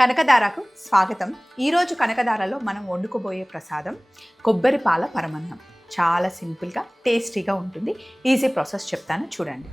కనకదారకు స్వాగతం. ఈరోజు కనకదారలో మనం వండుకోబోయే ప్రసాదం కొబ్బరి పాల పరమన్నం. చాలా సింపుల్గా టేస్టీగా ఉంటుంది. ఈజీ ప్రాసెస్ చెప్తాను. చూడండి.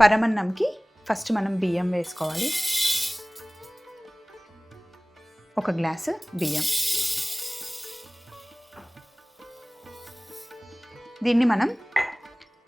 పరమన్నంకి ఫస్ట్ మనం బియ్యం వేసుకోవాలి. ఒక గ్లాసు బియ్యం. దీన్ని మనం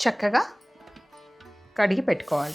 చక్కగా కడిగి పెట్టుకోవాలి.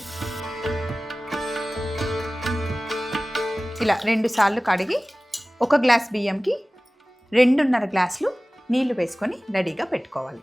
ఇలా రెండు సార్లు కడిగి ఒక గ్లాస్ బియ్యంకి రెండున్నర గ్లాసులు నీళ్ళు వేసుకొని రెడీగా పెట్టుకోవాలి.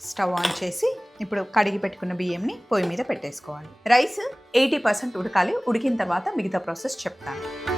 స్టవ్ ఆన్ చేసి ఇప్పుడు కడిగి పెట్టుకున్న బియ్యంని పొయ్యి మీద పెట్టేసుకోవాలి. రైస్ ఎయిటీ పర్సెంట్ ఉడకాలి. ఉడికిన తర్వాత మిగతా ప్రాసెస్ చెప్తాను.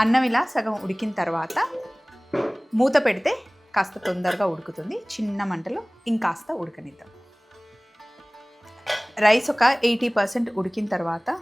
అన్నం ఇలా సగం ఉడికిన తర్వాత మూత పెడితే కాస్త తొందరగా ఉడుకుతుంది. చిన్న మంటలో ఇంకాస్త ఉడకనిద్దాం. రైస్ ఒక ఎయిటీ పర్సెంట్ ఉడికిన తర్వాత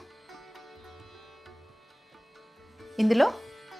ఇందులో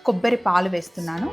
కొబ్బరి పాలు వేస్తున్నాను.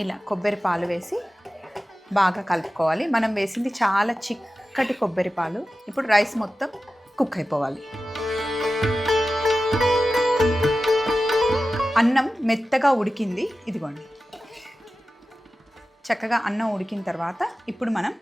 ఇలా కొబ్బరి పాలు వేసి బాగా కలుపుకోవాలి. మనం వేసింది చాలా చిక్కటి కొబ్బరి పాలు. ఇప్పుడు రైస్ మొత్తం కుక్ అయిపోవాలి. అన్నం మెత్తగా ఉడికింది. ఇదిగోండి. చక్కగా అన్నం ఉడికిన తర్వాత ఇప్పుడు మనం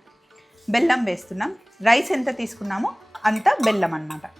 బెల్లం వేస్తున్నాం. రైస్ ఎంత తీసుకున్నామో అంత బెల్లం అనమాట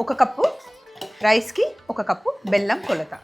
ఒక కప్పు రైస్కి ఒక కప్పు బెల్లం కొలత.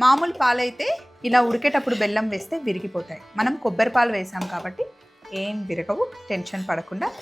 మామూలు పాలైతే ఇలా ఉడికేటప్పుడు బెల్లం వేస్తే విరిగిపోతాయి. మనం కొబ్బరి పాలు వేసాం కాబట్టి ఏం విరగవు టెన్షన్ పడకుండా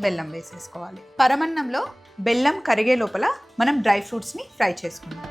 బెల్లం వేసేసుకోవాలి. పరమన్నంలో బెల్లం కరిగే లోపల మనం డ్రై ఫ్రూట్స్ని ఫ్రై చేసుకుందాం.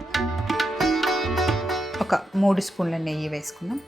ఒక మూడు స్పూన్ల నెయ్యి వేసుకుందాం.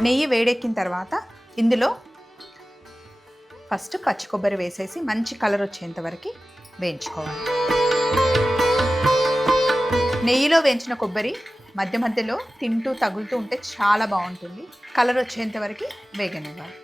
నెయ్యి వేడెక్కిన తర్వాత ఇందులో ఫస్ట్ పచ్చి కొబ్బరి వేసేసి మంచి కలర్ వచ్చేంత వరకు వేయించుకోవాలి. నెయ్యిలో వేయించిన కొబ్బరి మధ్య మధ్యలో తింటూ తగులుతూ ఉంటే చాలా బాగుంటుంది. కలర్ వచ్చేంత వరకు వేగనివ్వాలి.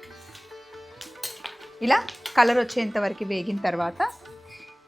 ఇలా కలర్ వచ్చేంత వరకు వేగిన తర్వాత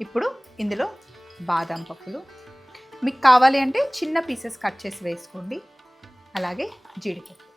ఇప్పుడు ఇందులో బాదం పప్పులు. మీకు కావాలి అంటే చిన్న పీసెస్ కట్ చేసి వేసుకోండి. అలాగే జీడిపప్పు.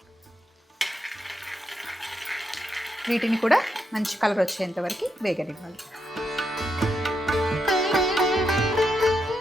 వీటిని కూడా మంచి కలర్ వచ్చేంత వరకు వేగనివ్వాలి.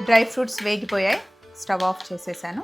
డ్రై ఫ్రూట్స్ వేగిపోయాయి. స్టవ్ ఆఫ్ చేసేసాను.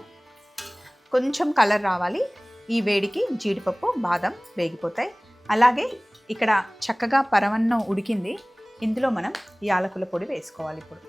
కొంచెం కలర్ రావాలి. ఈ వేడికి జీడిపప్పు బాదం వేగిపోతాయి. అలాగే ఇక్కడ చక్కగా పరవన్నం ఉడికింది. ఇందులో మనం యాలకుల పొడి వేసుకోవాలి ఇప్పుడు.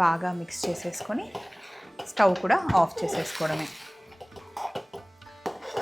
బాగా మిక్స్ చేసేసుకొని స్టవ్ కూడా ఆఫ్ చేసేసుకోవడమే.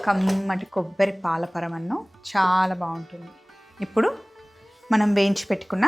కమ్మటి కొబ్బరి పాల పరమన్నం చాలా బాగుంటుంది. ఇప్పుడు మనం వేయించి పెట్టుకున్న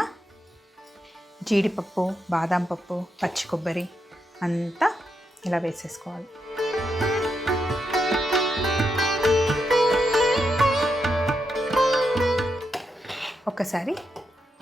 జీడిపప్పు బాదం పప్పు పచ్చి కొబ్బరి అంతా ఇలా వేసేసుకోవాలి. ఒకసారి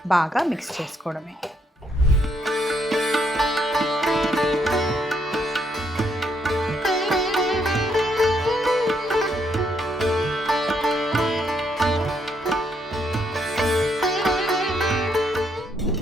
బాగా మిక్స్ చేసుకోవడమే.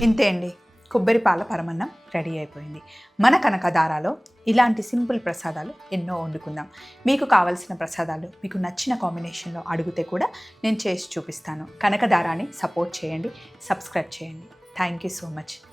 ఇంతే అండి. కొబ్బరి పాల పరమన్నం రెడీ అయిపోయింది. మన కనకదారాలో ఇలాంటి సింపుల్ ప్రసాదాలు ఎన్నో వండుకుందాం. మీకు కావలసిన ప్రసాదాలు మీకు నచ్చిన కాంబినేషన్లో అడిగితే కూడా నేను చేసి చూపిస్తాను. కనకదారాన్ని సపోర్ట్ చేయండి సబ్స్క్రైబ్ చేయండి. Thank you so much.